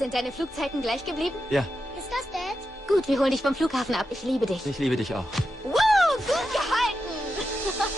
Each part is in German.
Sind deine Flugzeiten gleich geblieben? Ja, Ist das Dad? Gut, wir holen dich vom Flughafen ab. Ich liebe dich. ich liebe dich auch. Wow, gut gehalten!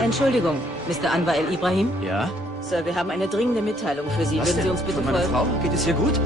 Entschuldigung, Mr. Anwar El Ibrahim. Ja? Sir, wir haben eine dringende Mitteilung für Sie. Was Würden Sie denn? uns bitte Von meiner folgen? Frau? Geht es ihr gut?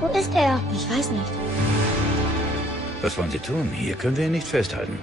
Wo ist er? Ich weiß nicht. Was wollen Sie tun? Hier können wir ihn nicht festhalten.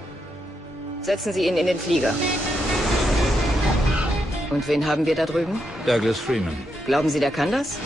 Setzen Sie ihn in den Flieger. Und wen haben wir da drüben? Douglas Freeman. Glauben Sie, der kann das?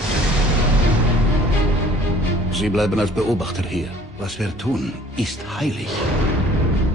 Sie bleiben als Beobachter hier. Was wir tun, ist heilig.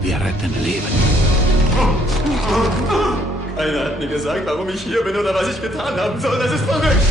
Wir retten Leben. Einer hat mir gesagt, warum ich hier bin oder was ich getan haben soll. Das ist verrückt.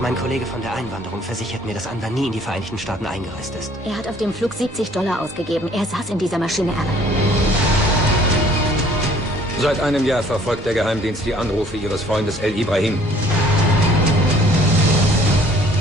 Mein Kollege von der Einwanderung versichert mir, dass Anwar nie in die Vereinigten Staaten eingereist ist. Er hat auf dem Flug 70 Dollar ausgegeben. Er saß in dieser Maschine, Alan. Seit einem Jahr verfolgt der Geheimdienst die Anrufe Ihres Freundes El Ibrahim.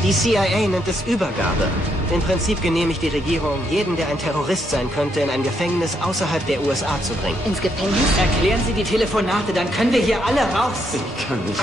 Die CIA nennt es Übergabe. Im Prinzip genehmigt die Regierung, jeden, der ein Terrorist sein könnte, in ein Gefängnis außerhalb der USA zu bringen. Ins Gefängnis? Erklären Sie die Telefonate, dann können wir hier alle raus. Ich kann nicht.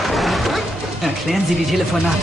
Erklären Sie die Telefonate.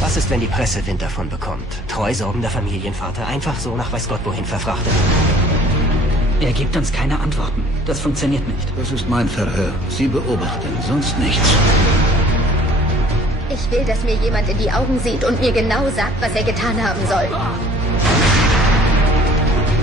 Was ist, wenn die Presse Wind davon bekommt? Treu sorgender Familienvater, einfach so nach weiß Gott wohin verfrachtet. Er gibt uns keine Antworten. Das funktioniert nicht. Das ist mein Verhör. Sie beobachten, sonst nichts. Ich will, dass mir jemand in die Augen sieht und mir genau sagt, was er getan haben soll.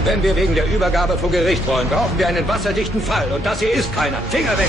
Wenn wir wegen der Übergabe vor Gericht wollen, brauchen wir einen wasserdichten Fall. Und das hier ist keiner. Finger weg!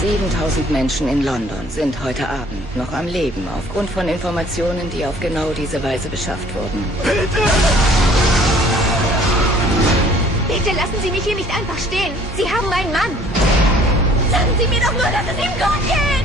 7000 Menschen in London sind heute Abend noch am Leben aufgrund von Informationen, die auf genau diese Weise beschafft wurden. Bitte lassen Sie mich hier nicht einfach stehen. Sie haben meinen Mann. Sagen Sie mir doch nur, dass es ihm gut geht.